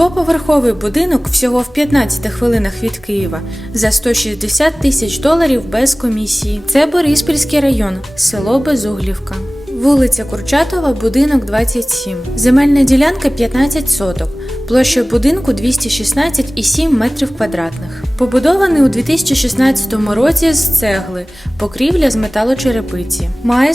Двоповерховий будинок всього в 15 хвилинах від Києва за 160 тисяч доларів без комісії. Це Бориспільський район, село Безуглівка. Вулиця Курчатова, будинок 27. Земельна ділянка 15 соток. Площа будинку 216,7 метрів квадратних. Побудований у 2016 році з цегли, покрівля з металочерепиці. Має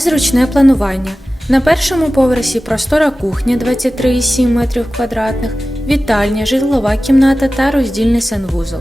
зручне планування. На першому поверсі простора кухня 23,7 метрів квадратних, вітальня, житлова кімната та роздільний санвузол.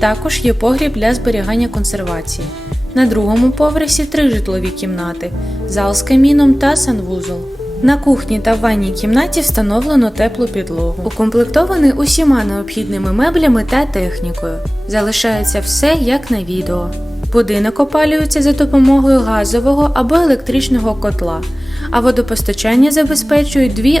Також є погріб для зберігання консервації. На другому поверсі три житлові кімнати, зал з каміном та санвузол. На кухні та ванній кімнаті встановлено теплу підлогу. Укомплектований усіма необхідними меблями та технікою. Залишається все як на відео. Будинок опалюється за допомогою газового або електричного котла, а водопостачання забезпечують дві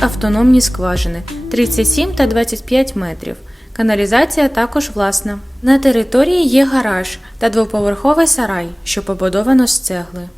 автономні скважини 37 та 25 метрів. Каналізація також власна. На території є гараж та двоповерховий сарай, що побудовано з цегли.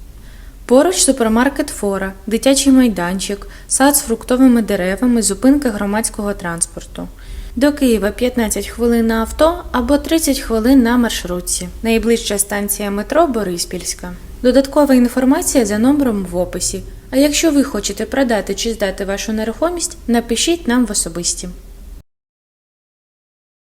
Поруч супермаркет Фора, дитячий майданчик, сад з фруктовими деревами, зупинка громадського транспорту. До Києва 15 хвилин на авто або 30 хвилин на маршрутці. Найближча станція метро Бориспільська. Додаткова інформація за номером в описі. А якщо ви хочете продати чи здати вашу нерухомість, напишіть нам в особисті.